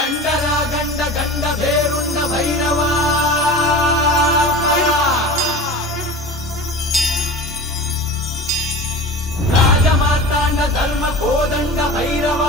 ಗಂಡರ ಗಂಡ ಗಂಡ ಬೇರುಣ್ಣ ಭೈರವ. ರಾಜ ಮಾತಾಂಡ ಧರ್ಮ ಕೋದಂಡ ಭೈರವ.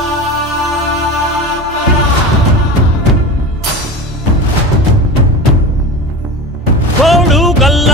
ಗಲ್ಲ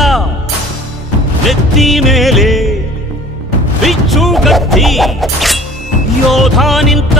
ನೆತ್ತಿ ಮೇಲೆ ಬಿಚ್ಚು ಗತ್ತಿ ಯೋಧ ನಿಂತ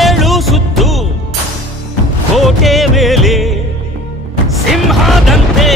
ಏಳು ಸುತ್ತು ಕೋಟೆ ಮೇಲೆ ಸಿಂಹದಂತೆ.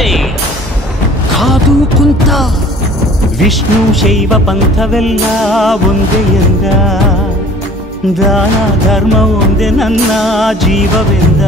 ಕಾದು ಕುಂತ. ವಿಷ್ಣು ಶೈವ ಪಂಥವೆಲ್ಲ ಒಂದೇ ಎಂದ. ದಾನ ಧರ್ಮ ಒಂದೇ ನನ್ನ ಜೀವವೆಂದ.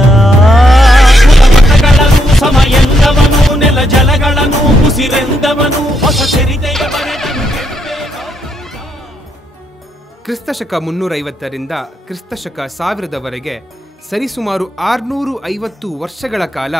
ಸಮ ಎಂದವನು ನೆಲ ಜಲಗಳನ್ನು ಉಸಿರೆಂದವನು ಹೊಸ ಚರಿತೆಯ ಕ್ರಿಸ್ತಶಕ ಮುನ್ನೂರೈವತ್ತರಿಂದ ಕ್ರಿಸ್ತಶಕ ಸಾವಿರದವರೆಗೆ ಸರಿಸುಮಾರು ಆರುನೂರು ಐವತ್ತು ವರ್ಷಗಳ ಕಾಲ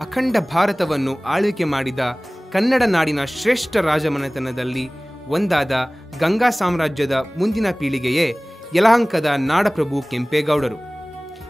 ಅಖಂಡ ಭಾರತವನ್ನು ಆಳ್ವಿಕೆ ಮಾಡಿದ ಕನ್ನಡ ನಾಡಿನ ಶ್ರೇಷ್ಠ ರಾಜಮನೆತನದಲ್ಲಿ ಒಂದಾದ ಗಂಗಾ ಸಾಮ್ರಾಜ್ಯದ ಮುಂದಿನ ಪೀಳಿಗೆಯೇ ಯಲಹಂಕದ ನಾಡಪ್ರಭು ಕೆಂಪೇಗೌಡರು.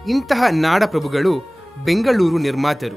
ಇಂತಹ ನಾಡಪ್ರಭುಗಳು ಬೆಂಗಳೂರು ನಿರ್ಮಾತರು.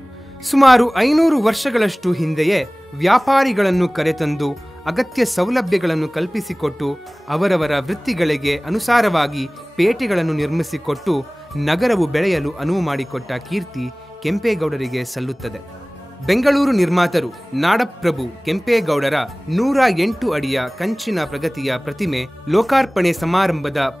ಸುಮಾರು ಐನೂರು ವರ್ಷಗಳಷ್ಟು ಹಿಂದೆಯೇ ವ್ಯಾಪಾರಿಗಳನ್ನು ಕರೆತಂದು ಅಗತ್ಯ ಸೌಲಭ್ಯಗಳನ್ನು ಕಲ್ಪಿಸಿಕೊಟ್ಟು ಅವರವರ ವೃತ್ತಿಗಳಿಗೆ ಅನುಸಾರವಾಗಿ ಪೇಟೆಗಳನ್ನು ನಿರ್ಮಿಸಿಕೊಟ್ಟು ನಗರವು ಬೆಳೆಯಲು ಅನುವು ಮಾಡಿಕೊಟ್ಟ ಕೀರ್ತಿ ಕೆಂಪೇಗೌಡರಿಗೆ ಸಲ್ಲುತ್ತದೆ. ಬೆಂಗಳೂರು ನಿರ್ಮಾತರು ನಾಡಪ್ರಭು ಕೆಂಪೇಗೌಡರ ನೂರ ಎಂಟು ಅಡಿಯ ಕಂಚಿನ ಪ್ರಗತಿಯ ಪ್ರತಿಮೆ ಲೋಕಾರ್ಪಣೆ ಸಮಾರಂಭದ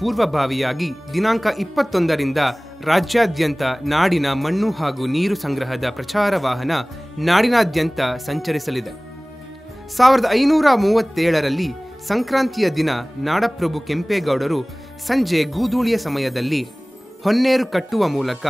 ಪೂರ್ವಭಾವಿಯಾಗಿ ದಿನಾಂಕ ಇಪ್ಪತ್ತೊಂದರಿಂದ ರಾಜ್ಯಾದ್ಯಂತ ನಾಡಿನ ಮಣ್ಣು ಹಾಗೂ ನೀರು ಸಂಗ್ರಹದ ಪ್ರಚಾರ ವಾಹನ ನಾಡಿನಾದ್ಯಂತ ಸಂಚರಿಸಲಿದೆ. ಸಾವಿರದ ಐನೂರ ಮೂವತ್ತೇಳರಲ್ಲಿ ಸಂಕ್ರಾಂತಿಯ ದಿನ ನಾಡಪ್ರಭು ಕೆಂಪೇಗೌಡರು ಸಂಜೆ ಗೂದೂಳಿಯ ಸಮಯದಲ್ಲಿ ಹೊನ್ನೇರು ಕಟ್ಟುವ ಮೂಲಕ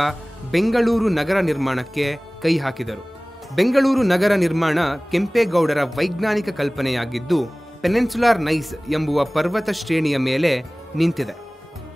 ಬೆಂಗಳೂರು ನಗರ ನಿರ್ಮಾಣಕ್ಕೆ ಕೈ ಹಾಕಿದರು. ಬೆಂಗಳೂರು ನಗರ ನಿರ್ಮಾಣ ಕೆಂಪೇಗೌಡರ ವೈಜ್ಞಾನಿಕ ಕಲ್ಪನೆಯಾಗಿದ್ದು, ಪೆನೆನ್ಸುಲಾರ್ ನೈಸ್ ಎಂಬುವ ಪರ್ವತ ಶ್ರೇಣಿಯ ಮೇಲೆ ನಿಂತಿದೆ.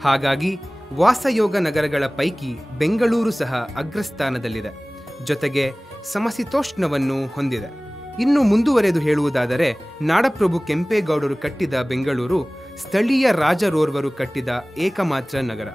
ಹಾಗಾಗಿ ವಾಸಯೋಗ ನಗರಗಳ ಪೈಕಿ ಬೆಂಗಳೂರು ಸಹ ಅಗ್ರಸ್ಥಾನದಲ್ಲಿದೆ. ಜೊತೆಗೆ ಸಮಶೀತೋಷ್ಣವನ್ನು ಹೊಂದಿದೆ. ಇನ್ನು ಮುಂದುವರೆದು ಹೇಳುವುದಾದರೆ, ನಾಡಪ್ರಭು ಕೆಂಪೇಗೌಡರು ಕಟ್ಟಿದ ಬೆಂಗಳೂರು ಸ್ಥಳೀಯ ರಾಜರೋರ್ವರು ಕಟ್ಟಿದ ಏಕಮಾತ್ರ ನಗರ.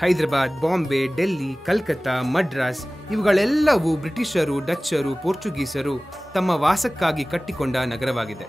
ಹೈದರಾಬಾದ್, ಬಾಂಬೆ, ಡೆಲ್ಲಿ, ಕಲ್ಕತ್ತಾ, ಮಡ್ರಾಸ್ ಇವುಗಳೆಲ್ಲವೂ ಬ್ರಿಟಿಷರು, ಡಚ್ಚರು, ಪೋರ್ಚುಗೀಸರು ತಮ್ಮ ವಾಸಕ್ಕಾಗಿ ಕಟ್ಟಿಕೊಂಡ ನಗರವಾಗಿದೆ.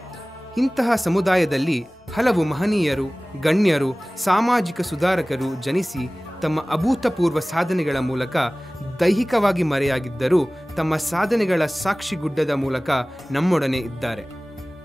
ಇಂತಹ ಸಮುದಾಯದಲ್ಲಿ ಹಲವು ಮಹನೀಯರು, ಗಣ್ಯರು, ಸಾಮಾಜಿಕ ಸುಧಾರಕರು ಜನಿಸಿ ತಮ್ಮ ಅಭೂತಪೂರ್ವ ಸಾಧನೆಗಳ ಮೂಲಕ ದೈಹಿಕವಾಗಿ ಮರೆಯಾಗಿದ್ದರೂ ತಮ್ಮ ಸಾಧನೆಗಳ ಸಾಕ್ಷಿಗುಡ್ಡದ ಮೂಲಕ ನಮ್ಮೊಡನೆ ಇದ್ದಾರೆ.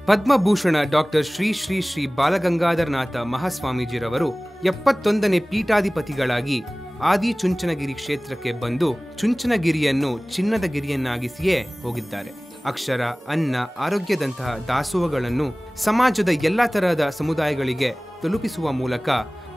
ಪದ್ಮಭೂಷಣ ಡಾಕ್ಟರ್ ಶ್ರೀ ಶ್ರೀ ಶ್ರೀ ಬಾಲಗಂಗಾಧರನಾಥ ಮಹಾಸ್ವಾಮೀಜಿರವರು ಎಪ್ಪತ್ತೊಂದನೇ ಪೀಠಾಧಿಪತಿಗಳಾಗಿ ಆದಿ ಚುಂಚನಗಿರಿ ಕ್ಷೇತ್ರಕ್ಕೆ ಬಂದು ಚುಂಚನಗಿರಿಯನ್ನು ಚಿನ್ನದ ಗಿರಿಯನ್ನಾಗಿಸಿಯೇ ಹೋಗಿದ್ದಾರೆ. ಅಕ್ಷರ, ಅನ್ನ, ಆರೋಗ್ಯದಂತಹ ದಾಸೋಹಗಳನ್ನು ಸಮಾಜದ ಎಲ್ಲ ತರಹದ ಸಮುದಾಯಗಳಿಗೆ ತಲುಪಿಸುವ ಮೂಲಕ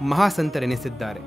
ಮಹಾಸಂತರೆನಿಸಿದ್ದಾರೆ.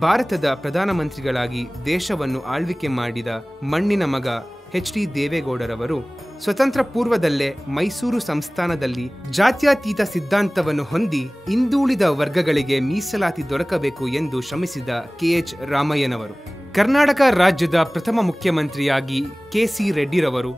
ಭಾರತದ ಪ್ರಧಾನಮಂತ್ರಿಗಳಾಗಿ ದೇಶವನ್ನು ಆಳ್ವಿಕೆ ಮಾಡಿದ ಮಣ್ಣಿನ ಮಗ ಎಚ್ ಡಿ ದೇವೇಗೌಡರವರು ಸ್ವತಂತ್ರ ಪೂರ್ವದಲ್ಲೇ ಮೈಸೂರು ಸಂಸ್ಥಾನದಲ್ಲಿ ಜಾತ್ಯತೀತ ಸಿದ್ಧಾಂತವನ್ನು ಹೊಂದಿ ಹಿಂದುಳಿದ ವರ್ಗಗಳಿಗೆ ಮೀಸಲಾತಿ ದೊರಕಬೇಕು ಎಂದು ಶ್ರಮಿಸಿದ ಕೆಎಚ್ ರಾಮಯ್ಯನವರು. ಕರ್ನಾಟಕ ರಾಜ್ಯದ ಪ್ರಥಮ ಮುಖ್ಯಮಂತ್ರಿಯಾಗಿ ಕೆಸಿ ರೆಡ್ಡಿರವರು,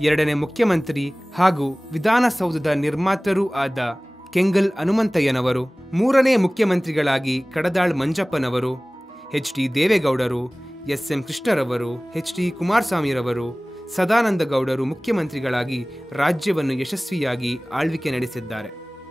ಎರಡನೇ ಮುಖ್ಯಮಂತ್ರಿ ಹಾಗೂ ವಿಧಾನಸೌಧದ ನಿರ್ಮಾತರೂ ಆದ ಕೆಂಗಲ್ ಹನುಮಂತಯ್ಯನವರು, ಮೂರನೇ ಮುಖ್ಯಮಂತ್ರಿಗಳಾಗಿ ಕಡದಾಳ್ ಮಂಜಪ್ಪನವರು, ಎಚ್ ಡಿ ದೇವೇಗೌಡರು ಎಸ್ ಎಂ ಕೃಷ್ಣರವರು, ಎಚ್ ಡಿ ಕುಮಾರಸ್ವಾಮಿರವರು, ಸದಾನಂದ ಗೌಡರು ಮುಖ್ಯಮಂತ್ರಿಗಳಾಗಿ ರಾಜ್ಯವನ್ನು ಯಶಸ್ವಿಯಾಗಿ ಆಳ್ವಿಕೆ ನಡೆಸಿದ್ದಾರೆ.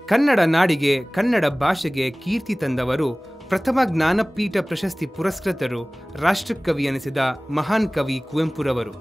ಕನ್ನಡ ನಾಡಿಗೆ, ಕನ್ನಡ ಭಾಷೆಗೆ ಕೀರ್ತಿ ತಂದವರು ಪ್ರಥಮ ಜ್ಞಾನಪೀಠ ಪ್ರಶಸ್ತಿ ಪುರಸ್ಕೃತರು ರಾಷ್ಟ್ರಕವಿ ಎನಿಸಿದ ಮಹಾನ್ ಕವಿ ಕುವೆಂಪುರವರು.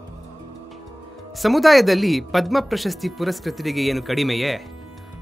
ಸಮುದಾಯದಲ್ಲಿ ಪದ್ಮ ಪ್ರಶಸ್ತಿ ಪುರಸ್ಕೃತರಿಗೆ ಏನು ಕಡಿಮೆಯೇ?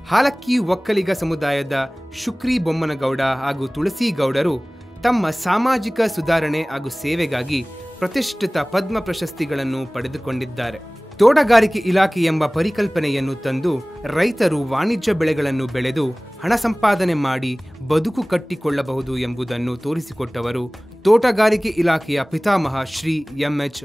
ಹಾಲಕ್ಕಿ ಒಕ್ಕಲಿಗ ಸಮುದಾಯದ ಶುಕ್ರಿ ಬೊಮ್ಮನಗೌಡ ಹಾಗೂ ತುಳಸಿ ಗೌಡರು ತಮ್ಮ ಸಾಮಾಜಿಕ ಸುಧಾರಣೆ ಹಾಗೂ ಸೇವೆಗಾಗಿ ಪ್ರತಿಷ್ಠಿತ ಪದ್ಮ ಪ್ರಶಸ್ತಿಗಳನ್ನು ಪಡೆದುಕೊಂಡಿದ್ದಾರೆ. ತೋಟಗಾರಿಕೆ ಇಲಾಖೆ ಎಂಬ ಪರಿಕಲ್ಪನೆಯನ್ನು ತಂದು ರೈತರು ವಾಣಿಜ್ಯ ಬೆಳೆಗಳನ್ನು ಬೆಳೆದು ಹಣ ಸಂಪಾದನೆ ಮಾಡಿ ಬದುಕು ಕಟ್ಟಿಕೊಳ್ಳಬಹುದು ಎಂಬುದನ್ನು ತೋರಿಸಿಕೊಟ್ಟವರು ತೋಟಗಾರಿಕೆ ಇಲಾಖೆಯ ಪಿತಾಮಹ ಶ್ರೀ ಎಂಎಚ್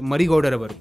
ಮರಿಗೌಡರವರು.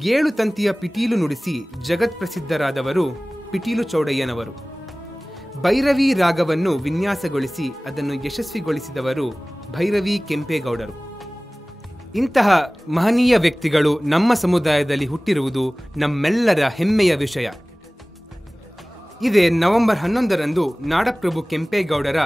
ಏಳು ತಂತಿಯ ಪಿಟೀಲು ನುಡಿಸಿ ಜಗತ್ಪ್ರಸಿದ್ಧರಾದವರು ಪಿಟೀಲು ಚೌಡಯ್ಯನವರು. ಭೈರವಿ ರಾಗವನ್ನು ವಿನ್ಯಾಸಗೊಳಿಸಿ ಅದನ್ನು ಯಶಸ್ವಿಗೊಳಿಸಿದವರು ಭೈರವಿ ಕೆಂಪೇಗೌಡರು. ಇಂತಹ ಮಹನೀಯ ವ್ಯಕ್ತಿಗಳು ನಮ್ಮ ಸಮುದಾಯದಲ್ಲಿ ಹುಟ್ಟಿರುವುದು ನಮ್ಮೆಲ್ಲರ ಹೆಮ್ಮೆಯ ವಿಷಯ. ಇದೇ ನವೆಂಬರ್ ಹನ್ನೊಂದರಂದು ನಾಡಪ್ರಭು ಕೆಂಪೇಗೌಡರ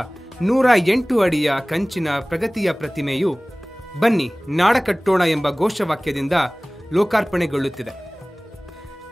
ನೂರ ಎಂಟು ಅಡಿಯ ಕಂಚಿನ ಪ್ರಗತಿಯ ಪ್ರತಿಮೆಯು ಬನ್ನಿ ನಾಡ ಕಟ್ಟೋಣ ಎಂಬ ಘೋಷವಾಕ್ಯದಿಂದ ಲೋಕಾರ್ಪಣೆಗೊಳ್ಳುತ್ತಿದೆ.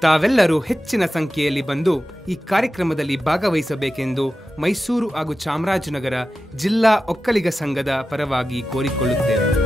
ತಾವೆಲ್ಲರೂ ಹೆಚ್ಚಿನ ಸಂಖ್ಯೆಯಲ್ಲಿ ಬಂದು ಈ ಕಾರ್ಯಕ್ರಮದಲ್ಲಿ ಭಾಗವಹಿಸಬೇಕೆಂದು ಮೈಸೂರು ಹಾಗೂ ಚಾಮರಾಜನಗರ ಜಿಲ್ಲಾ ಒಕ್ಕಲಿಗ ಸಂಘದ ಪರವಾಗಿ ಕೋರಿಕೊಳ್ಳುತ್ತೇವೆ.